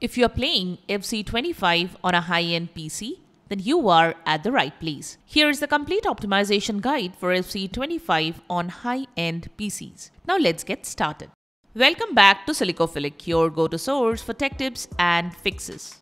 If you are playing FC25 on a high-end PC, then you are at the right place. Here is the complete optimization guide for FC25 on high-end PCs. Now let's get started. Welcome back to Silicophilic, your go-to source for tech tips and fixes.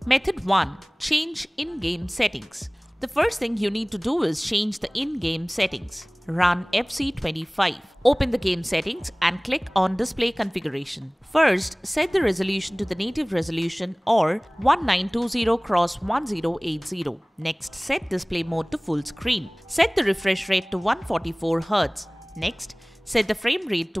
Method 1. Change in-game settings. The first thing you need to do is change the in-game settings run FC25. Open the game settings and click on display configuration. First, set the resolution to the native resolution or 1920 x 1080. Next, set display mode to full screen. Set the refresh rate to 144 Hz. Next, set the frame rate to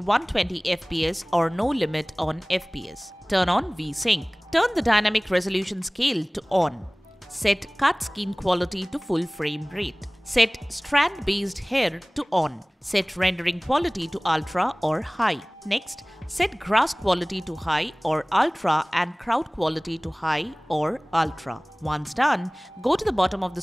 120 FPS or no limit on FPS. Turn on VSync. Turn the dynamic resolution scale to on. Set cutscene quality to full frame rate. Set strand based hair to on. Set rendering quality to ultra or high. Next, set grass quality to high or ultra and crowd quality to high or ultra. Once done, go to the bottom of the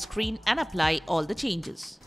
screen and apply all the changes.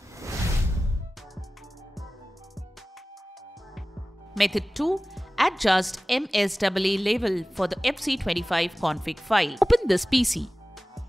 Method 2. Adjust MSAA level for the FC25 config file. Open this PC.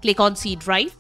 Click on C drive,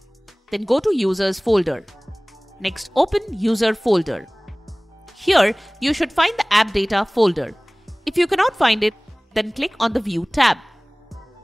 then go to Users folder. Next, open User folder. Here, you should find the App Data folder. If you cannot find it, then click on the View tab.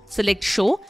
Select Show,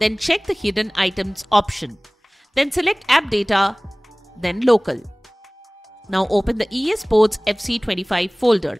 then check the Hidden Items option. Then select App Data, then Local. Now open the EA Sports FC25 folder.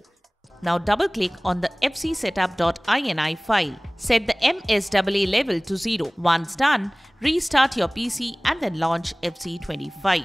Now double click on the fcsetup.ini file. Set the MSAA level to 0. Once done, restart your PC and then launch FC25.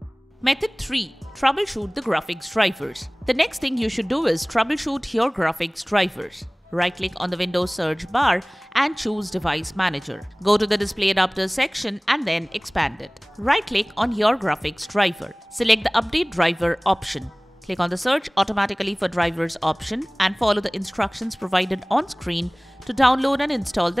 Method 3. Troubleshoot the graphics drivers. The next thing you should do is troubleshoot your graphics drivers. Right-click on the Windows search bar and choose Device Manager. Go to the Display Adapters section and then expand it. Right-click on your graphics driver. Select the Update Driver option. Click on the Search automatically for drivers option and follow the instructions provided on screen to download and install the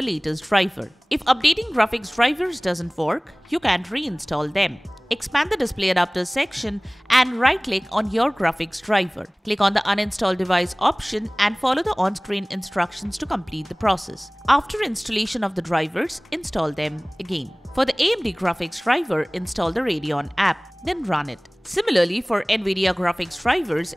latest driver. If updating graphics drivers doesn't work, you can reinstall them. Expand the display adapters section and right click on your graphics driver. Click on the uninstall device option and follow the on-screen instructions to complete the process. After installation of the drivers, install them again. For the AMD graphics driver, install the Radeon app, then run it. Similarly, for NVIDIA graphics drivers,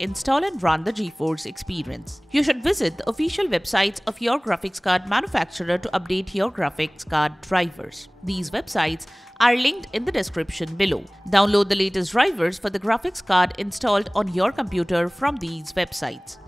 install and run the GeForce Experience. You should visit the official websites of your graphics card manufacturer to update your graphics card drivers. These websites are linked in the description below. Download the latest drivers for the graphics card installed on your computer from these websites.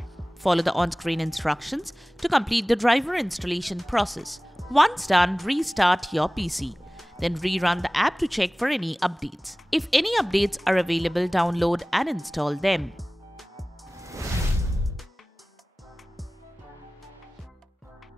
Follow the on-screen instructions to complete the driver installation process. Once done, restart your PC. Then rerun the app to check for any updates. If any updates are available, download and install them.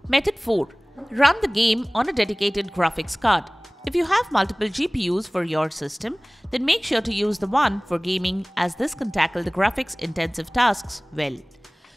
Method 4. Run the game on a dedicated graphics card. If you have multiple GPUs for your system, then make sure to use the one for gaming as this can tackle the graphics intensive tasks well.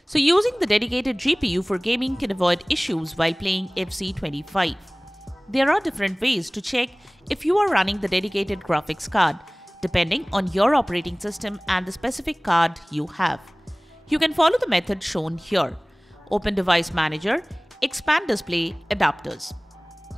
So using the dedicated GPU for gaming can avoid issues while playing FC25. There are different ways to check if you are running the dedicated graphics card, depending on your operating system and the specific card you have. You can follow the method shown here. Open Device Manager, expand Display Adapters.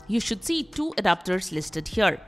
You should see two adapters listed here,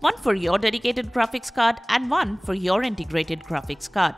one for your dedicated graphics card and one for your integrated graphics card.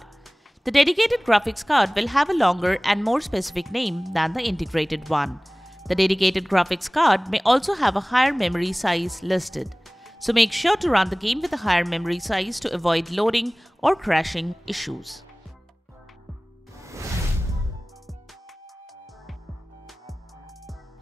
The dedicated graphics card will have a longer and more specific name than the integrated one. The dedicated graphics card may also have a higher memory size listed. So make sure to run the game with a higher memory size to avoid loading or crashing issues.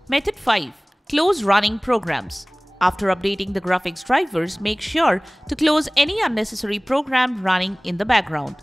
Method 5. Close running programs. After updating the graphics drivers, make sure to close any unnecessary program running in the background.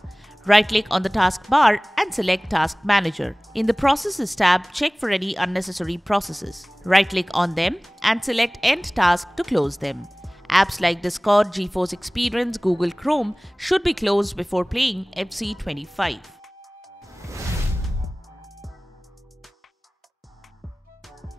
Right-click on the taskbar and select Task Manager. In the Processes tab, check for any unnecessary processes. Right-click on them and select End Task to close them. Apps like Discord, GeForce Experience, Google Chrome should be closed before playing FC25.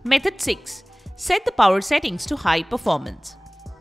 Method 6. Set the power settings to high performance.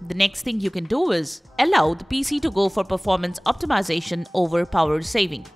The next thing you can do is allow the PC to go for performance optimization over power saving.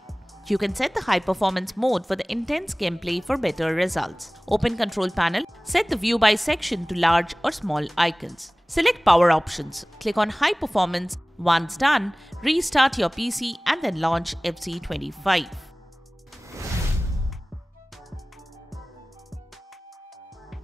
You can set the high performance mode for the intense gameplay for better results. Open control panel, set the view by section to large or small icons. Select power options, click on high performance. Once done, restart your PC and then launch FC25.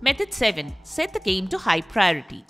Method 7. Set the game to high priority.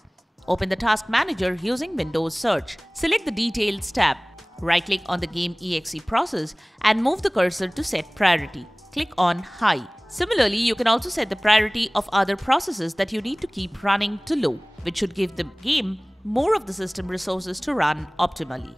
Open the Task Manager using Windows Search. Select the Details tab. Right-click on the game exe process and move the cursor to Set Priority. Click on High. Similarly, you can also set the priority of other processes that you need to keep running to low, which should give the game more of the system resources to run optimally.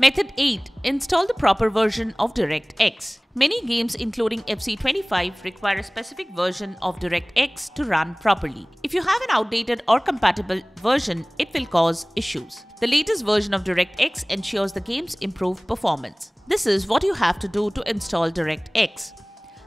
Method 8. Install the proper version of DirectX. Many games including FC25 require a specific version of DirectX to run properly. If you have an outdated or compatible version, it will cause issues. The latest version of DirectX ensures the game's improved performance. This is what you have to do to install DirectX.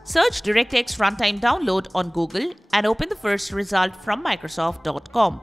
Search DirectX Runtime Download on Google and open the first result from Microsoft.com.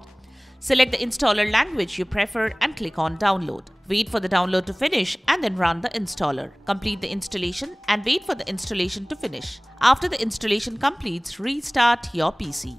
Select the installer language you prefer and click on Download. Wait for the download to finish and then run the installer. Complete the installation and wait for the installation to finish. After the installation completes, restart your PC.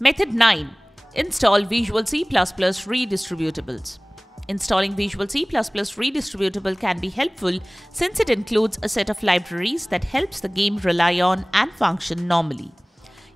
Method 9. Install Visual C++ redistributables. Installing Visual C++ redistributable can be helpful since it includes a set of libraries that helps the game rely on and function normally.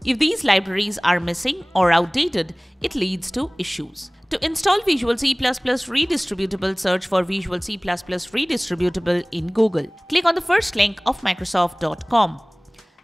If these libraries are missing or outdated, it leads to issues. To install Visual C++ redistributable, search for Visual C++ redistributable in Google. Click on the first link of Microsoft.com.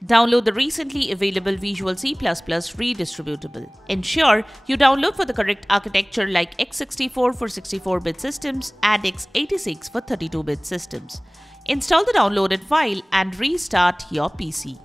Download the recently available Visual C++ redistributable. Ensure you download for the correct architecture like x64 for 64-bit systems and x86 for 32-bit systems. Install the downloaded file and restart your PC.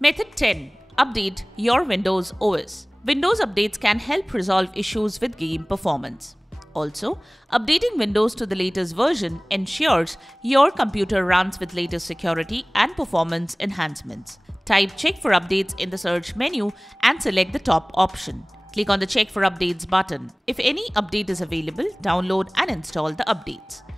Method 10. Update your Windows OS. Windows updates can help resolve issues with game performance. Also, updating Windows to the latest version ensures your computer runs with latest security and performance enhancements. Type Check for Updates in the search menu and select the top option. Click on the Check for Updates button. If any update is available, download and install the updates.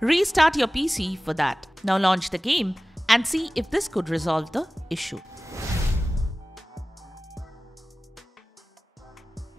Restart your PC for that. Now launch the game and see if this could resolve the issue.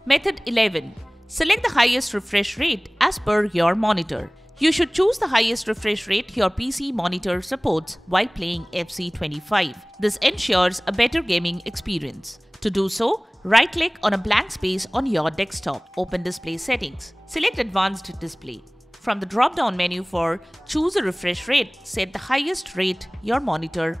Method 11. Select the highest refresh rate as per your monitor. You should choose the highest refresh rate your PC monitor supports while playing FC25. This ensures a better gaming experience. To do so, right-click on a blank space on your desktop. Open Display Settings. Select Advanced Display. From the drop-down menu for Choose a refresh rate, set the highest rate your monitor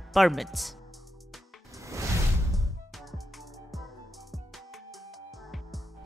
permits.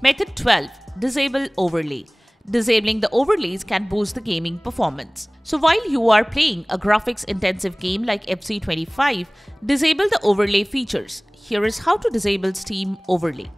Method 12. Disable Overlay. Disabling the overlays can boost the gaming performance. So while you are playing a graphics intensive game like FC25, disable the overlay features. Here is how to disable Steam Overlay.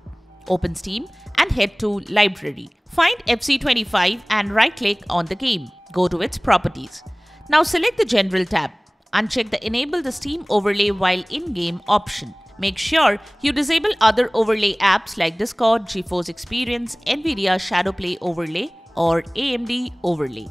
Open Steam and head to Library. Find FC25 and right click on the game. Go to its properties. Now select the General tab. Uncheck the Enable the Steam Overlay while in-game option. Make sure you disable other overlay apps like Discord, GeForce Experience, NVIDIA Shadowplay Overlay, or AMD Overlay.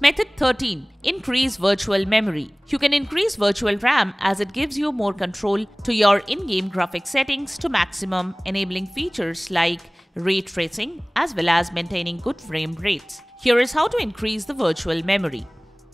Method 13. Increase virtual memory. You can increase virtual RAM as it gives you more control to your in-game graphic settings to maximum, enabling features like ray tracing as well as maintaining good frame rates. Here is how to increase the virtual memory.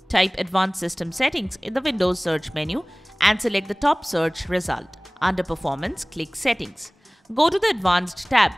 Type Advanced System Settings in the Windows search menu and select the top search result. Under Performance, click Settings. Go to the Advanced tab.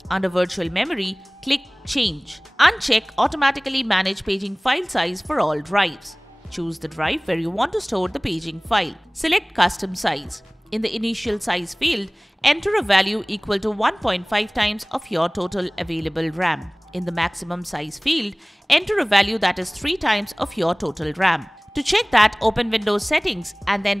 Under Virtual Memory, click Change. Uncheck Automatically Manage Paging File Size for all drives. Choose the drive where you want to store the paging file. Select Custom Size. In the Initial Size field, enter a value equal to 1.5 times of your total available RAM. In the maximum size field, enter a value that is 3 times of your total RAM. To check that, open Windows Settings and then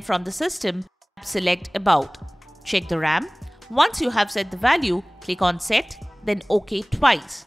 from the system, select About. Check the RAM. Once you have set the value, click on Set then OK twice.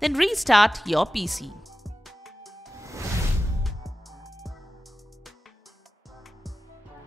Then restart your PC.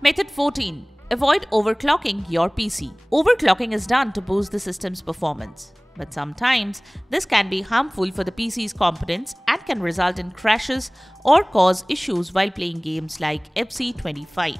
Method 14. Avoid overclocking your PC. Overclocking is done to boost the system's performance. But sometimes, this can be harmful for the PC's components and can result in crashes or cause issues while playing games like FC25.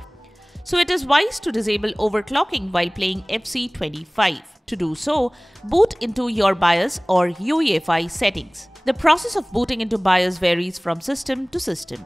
So it is wise to disable overclocking while playing FC25. To do so, boot into your BIOS or UEFI settings. The process of booting into BIOS varies from system to system.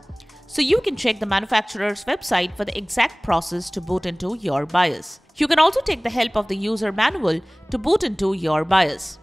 So you can check the manufacturer's website for the exact process to boot into your BIOS. You can also take the help of the user manual to boot into your BIOS.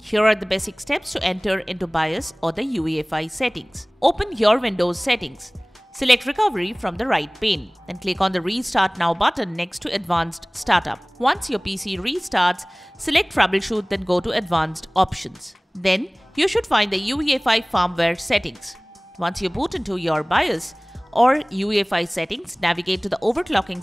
Here are the basic steps to enter into BIOS or the UEFI settings. Open your Windows settings. Select Recovery from the right pane. Then click on the Restart Now button next to Advanced Startup. Once your PC restarts, select Troubleshoot then go to Advanced Options. Then you should find the UEFI firmware settings. Once you boot into your BIOS, or UEFI settings, navigate to the overclocking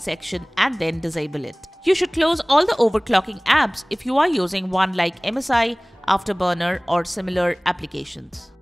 section and then disable it. You should close all the overclocking apps if you are using one like MSI, Afterburner or similar applications.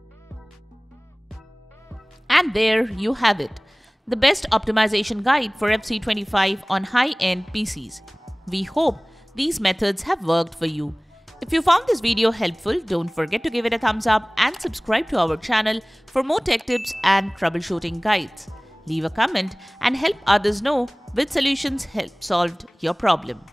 And there you have it, the best optimization guide for FC25 on high-end PCs. We hope these methods have worked for you. If you found this video helpful, don't forget to give it a thumbs up and subscribe to our channel for more tech tips and troubleshooting guides. Leave a comment and help others know which solutions help solve your problem.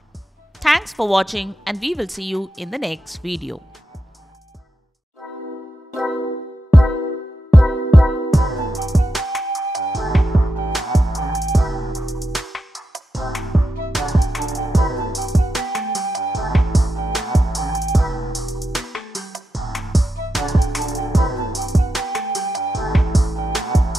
Thanks for watching and we will see you in the next video.